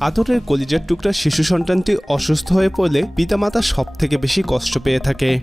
আদরের কলিজার টুকরা শিশু সন্তানটি অসুস্থ হয়ে পড়লে পিতামাতা সব থেকে বেশি কষ্ট পেয়ে থাকে।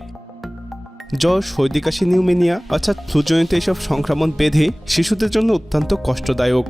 জ্বর, সর্দি, কাশি, নিউমেনিয়া অর্থাৎ ফ্লুজনিত এইসব সংক্রমণ বেঁধে শিশুদের জন্য অত্যন্ত কষ্টদায়ক।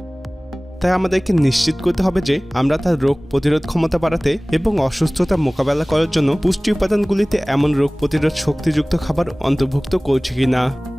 তাই আমাদেরকে নিশ্চিত করতে হবে যে আমরা তার রোগ প্রতিরোধ ক্ষমতা বাড়াতে এবং অসুস্থতা মোকাবেলা করার জন্য পুষ্টি উপাদানগুলিতে এমন রোগ প্রতিরোধ শক্তিযুক্ত খাবার অন্তর্ভুক্ত করছি কিনা।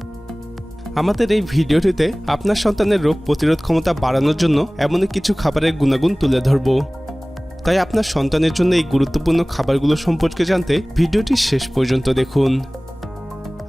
আমাদের এই ভিডিওটিতে আপনার সন্তানের রোগ প্রতিরোধ ক্ষমতা বাড়ানোর জন্য এমনই কিছু খাবারের গুণাগুণ তুলে ধরব। তাই আপনার সন্তানের জন্য এই গুরুত্বপূর্ণ খাবারগুলো সম্পর্কে জানতে ভিডিওটি শেষ পর্যন্ত দেখুন।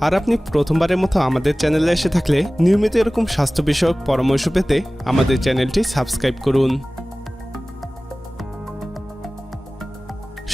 আর আপনি প্রথমবারের মতো আমাদের চ্যানেলে এসে থাকলে নিয়মিত এরকম স্বাস্থ্য বিষয়ক পরামর্শ পেতে আমাদের চ্যানেলটি সাবস্ক্রাইব করুন।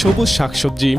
সবুজ শাকসবজি।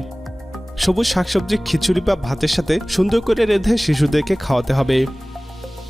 সবুজ শাকসবজি, খিচুড়ি বা ভাতের সাথে সুন্দর করে রেঁধে শিশুদেরকে খাওয়াতে হবে।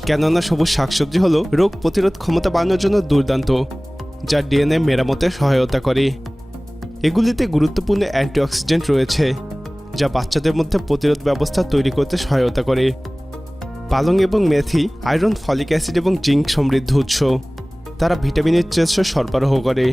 কেননা সবুজ শাকসবজি হলো রোগ প্রতিরোধ ক্ষমতা বাড়ানোর জন্য দুর্দান্ত, যা ডিএনএ মেরামতে সহায়তা করে। এগুলিতে গুরুত্বপূর্ণ অ্যান্টিঅক্সিডেন্ট রয়েছে, যা বাচ্চাদের মধ্যে প্রতিরোধ ব্যবস্থা তৈরি করতে সহায়তা করে। পালং এবং মেথি, আয়রন, ফলিক অ্যাসিড এবং জিঙ্ক সমৃদ্ধ উৎস। তারা ভিটামিনের উৎস সরবরাহ করে।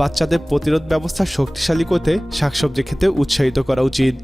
বাচ্চাদের প্রতিরোধ ব্যবস্থা শক্তিশালী করতে শাকসবজি খেতে উৎসাহিত করা উচিত।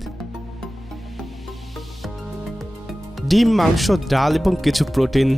ডিম, মাংস, ডাল এবং কিছু প্রোটিন।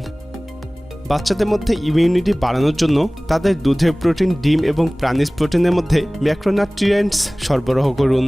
বাচ্চাদের মধ্যে ইমিউনিটি বাড়ানোর জন্য তাদের দুধের প্রোটিন, ডিম এবং প্রাণীজ প্রোটিনের মধ্যে ম্যাক্রোনাট্রিয়েন্টস সরবরাহ করুন।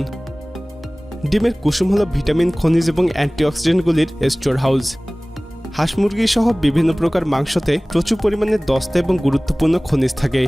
ডিমের কুসুম হলো ভিটামিন, খনিজ এবং অ্যান্টিঅক্সিডেন্টগুলির স্টোর হাউস। হাঁস মুরগি সহ বিভিন্ন প্রকার মাংসতে প্রচুর পরিমাণে দস্তা এবং গুরুত্বপূর্ণ খনিজ থাকে,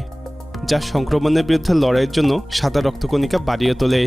যা সংক্রমণের বিরুদ্ধে লড়াইয়ের জন্য সাদা রক্তকণিকা বাড়িয়ে তোলে।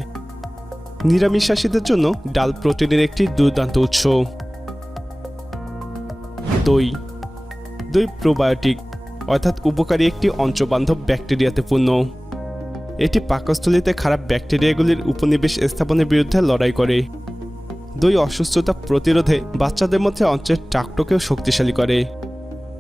নিরামিষাসীদের জন্য ডাল প্রোটিনের একটি দুর্দান্ত উৎস। দই। দই প্রোবায়োটিক, অর্থাৎ উপকারী একটি অঞ্চবান্ধব ব্যাকটেরিয়াতে পূর্ণ। এটি পাকস্থলিতে খারাপ ব্যাকটেরিয়াগুলির উপনিবেশ স্থাপনের বিরুদ্ধে লড়াই করে। দই অসুস্থতা প্রতিরোধে বাচ্চাদের মধ্যে অঞ্চের টাকটোকেও শক্তিশালী করে।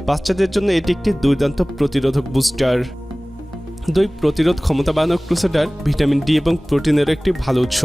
বাচ্চাদের জন্য এটি একটি দুর্দান্ত প্রতিরোধক বুস্টার। দই প্রতিরোধ ক্ষমতা বাড়ানোর ক্রুসেডার, ভিটামিন ডি এবং প্রোটিনের একটি ভালো উৎস,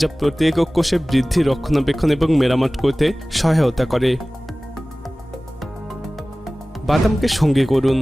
যা প্রতি একক কোষে বৃদ্ধি, রক্ষণাবেক্ষণ এবং মেরামত করতে সহায়তা করে। বাদামকে সঙ্গে করুন।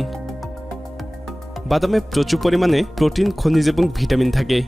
বাদামে প্রচুর পরিমাণে প্রোটিন, খনিজ এবং ভিটামিন থাকে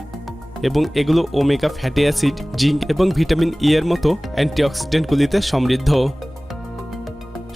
এবং এগুলো ওমেগা ফ্যাটি অ্যাসিড, জিঙ্ক এবং ভিটামিন ই এর মতো অ্যান্টিঅক্সিডেন্টগুলিতে সমৃদ্ধ।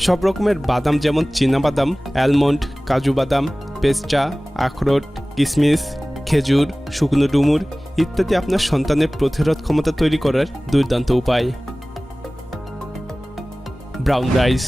সব রকমের বাদাম যেমন বাদাম, অ্যালমন্ড, কাজু বাদাম পেস্টা আখরোট কিশমিশ খেজুর, শুকনো ডুমুর ইত্যাদি আপনার সন্তানের প্রতিরোধ ক্ষমতা তৈরি করার দুর্দান্ত উপায়। ব্রাউন রাইস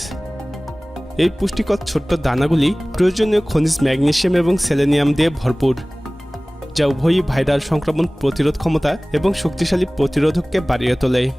এই পুষ্টিকর ছোট্ট দানাগুলি প্রয়োজনীয় খনিজ, ম্যাগনেশিয়াম এবং সেলেনিয়াম দিয়ে ভরপুর, যা উভয়ই ভাইরাল সংক্রমণ প্রতিরোধ ক্ষমতা এবং শক্তিশালী প্রতিরোধককে বাড়িয়ে তোলে।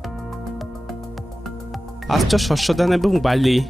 আস্ত শস্যদান এবং বার্লি।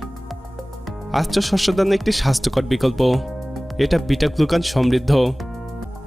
আস্ত শস্যদান একটি স্বাস্থ্যকর বিকল্প। এটা বিটা গ্লুকান সমৃদ্ধ।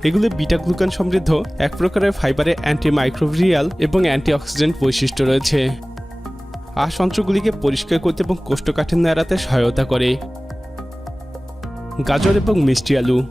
এগুলি বিটা গ্লুকান সমৃদ্ধ এক প্রকারের ফাইবারে অ্যান্টিমাইক্রোভিয়াল এবং অ্যান্টিঅক্সিডেন্ট বৈশিষ্ট্য রয়েছে। আশ পরিষ্কার করতে এবং কোষ্ঠকাঠিন্য এড়াতে সহায়তা করে। গাজর এবং মিষ্টি আলু।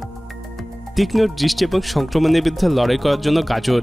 তীক্ষ্ণ দৃষ্টি এবং সংক্রমণের বিরুদ্ধে লড়াই করার জন্য গাজর।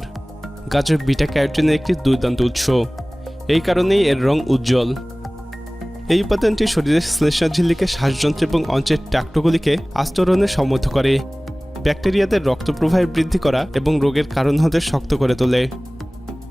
গাজর বিটা ক্যারোটিনের একটি দুর্দান্ত উৎস। এই কারণেই এর রং উজ্জ্বল। এই উপাদানটি শরীরের শ্লেষ্মা ঝিল্লিকে, শ্বাসযন্ত্র এবং অঞ্চের ট্যাক্টোগুলিকে আস্তরণে সমর্থ করে। ব্যাকটেরিয়াদের রক্ত প্রবাহের বৃদ্ধি করা এবং রোগের কারণ হতে শক্ত করে তোলে।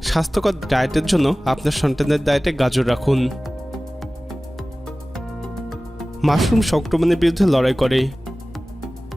স্বাস্থ্যকর ডায়েটের জন্য আপনার সন্তানের ডায়েটে গাজর রাখুন। মাশরুম সংক্রমণের বিরুদ্ধে লড়াই করে।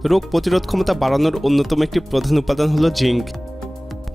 রোগ প্রতিরোধ ক্ষমতা বাড়ানোর অন্যতম একটি প্রধান উপাদান হল জিঙ্ক।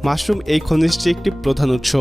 মাশরুম এই খনিজটি একটি প্রধান উৎস।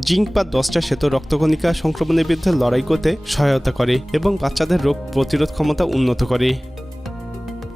জিঙ্ক বা দশটা শ্বেত রক্তকণিকা সংক্রমণের বিরুদ্ধে লড়াই করতে সহায়তা করে এবং বাচ্চাদের রোগ প্রতিরোধ ক্ষমতা উন্নত করে।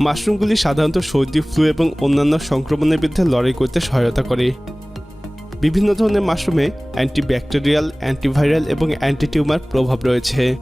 মাশরুমগুলি সাধারণত সর্দি, ফ্লু এবং অন্যান্য সংক্রমণের বিরুদ্ধে লড়াই করতে সহায়তা করে। বিভিন্ন ধরনের মাশরুমে অ্যান্টিব্যাকটেরিয়াল, অ্যান্টিভাইরাল এবং অ্যান্টিটিউমার প্রভাব রয়েছে।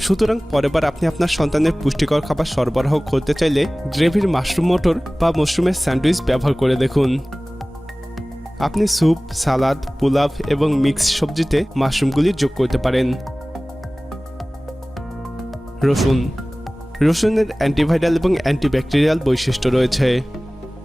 সুতরাং পরেরবার আপনি আপনার সন্তানের পুষ্টিকর খাবার সরবরাহ করতে চাইলে গ্রেভির মাশরুম মটর বা মাশরুমের স্যান্ডউইচ ব্যবহার করে দেখুন। আপনি স্যুপ, সালাদ পোলাভ এবং মিক্স সবজিতে মাশরুমগুলি যোগ করতে পারেন। রসুন। রসুনের অ্যান্টিভাইরাল এবং অ্যান্টিব্যাকটেরিয়াল বৈশিষ্ট্য রয়েছে।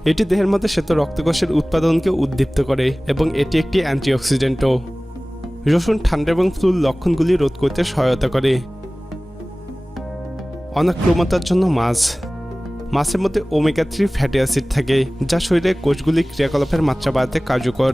এটি দেহের মধ্যে শ্বেত রক্তকোষের উৎপাদনকে উদ্দীপ্ত করে এবং এটি একটি অ্যান্টিঅক্সিডেন্টও। রসুন, ঠান্ডা এবং ফ্লুর লক্ষণগুলি রোধ করতে সহায়তা করে। অনাক্রমতার জন্য মাছ। মাছের মধ্যে ওমেগা থ্রি ফ্যাটি অ্যাসিড থাকে, যা শরীরে কোষগুলি ক্রিয়াকলাপের মাত্রা বাড়াতে কার্যকর।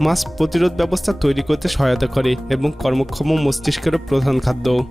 মাছ প্রতিরোধ ব্যবস্থা তৈরি করতে সহায়তা করে এবং কর্মক্ষম মস্তিষ্কেরও প্রধান খাদ্য।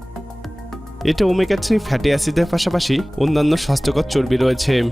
এতে ওমেগা থ্রি ফ্যাটি অ্যাসিডের পাশাপাশি অন্যান্য স্বাস্থ্যকর চর্বি রয়েছে।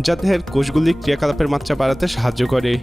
যা দেহের কোষগুলির ক্রিয়াকলাপের মাত্রা বাড়াতে সাহায্য করে।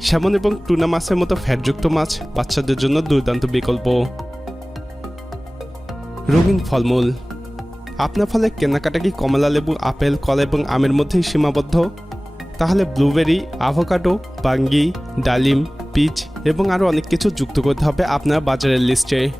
স্যামন এবং টুনা মাছের মতো ফ্যাটযুক্ত মাছ বাচ্চাদের জন্য দুর্দান্ত বিকল্প। রঙিন ফলমূল। আপনার ফলে কেনাকাটা কি কমলা লেবু, আপেল, কলা এবং আমের মধ্যেই সীমাবদ্ধ? তাহলে ব্লুবেরি আভোকাডো বাঙ্গি, ডালিম, পিচ এবং আরও অনেক কিছু যুক্ত করতে হবে আপনার বাজারের লিস্টে।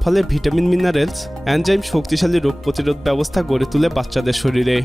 ফলে ভিটামিন, মিনারেলস অ্যানজাইম শক্তিশালী রোগ প্রতিরোধ ব্যবস্থা গড়ে তুলে বাচ্চাদের শরীরে।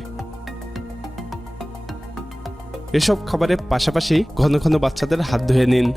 এসব খাবারের পাশাপাশি ঘন ঘন বাচ্চাদের হাত ধুয়ে নিন।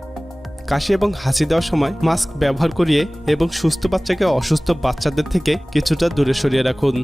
কাশি এবং হাসি দেওয়ার সময় মাস্ক ব্যবহার করিয়ে এবং সুস্থ বাচ্চাকে অসুস্থ বাচ্চাদের থেকে কিছুটা দূরে সরিয়ে রাখুন।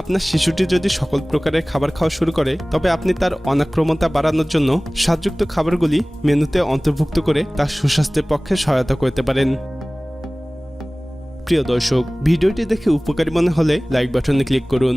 আপনার শিশুটি যদি সকল প্রকারের খাবার খাওয়া শুরু করে, তবে আপনি তার অনাক্রমতা বাড়ানোর জন্য স্বাদযুক্ত খাবারগুলি মেনুতে অন্তর্ভুক্ত করে তার সুস্বাস্থ্যের পক্ষে সহায়তা করতে পারেন। প্রিয় দর্শক, ভিডিওটি দেখে উপকারী মনে হলে লাইক বাটনে ক্লিক করুন।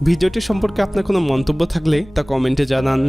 ভিডিওটি সম্পর্কে আপনার কোনো মন্তব্য থাকলে তা কমেন্টে জানান।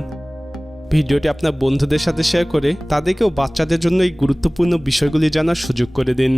ভিডিওটি আপনার বন্ধুদের সাথে শেয়ার করে তাদেরকেও বাচ্চাদের জন্য এই গুরুত্বপূর্ণ বিষয়গুলি জানার সুযোগ করে দিন।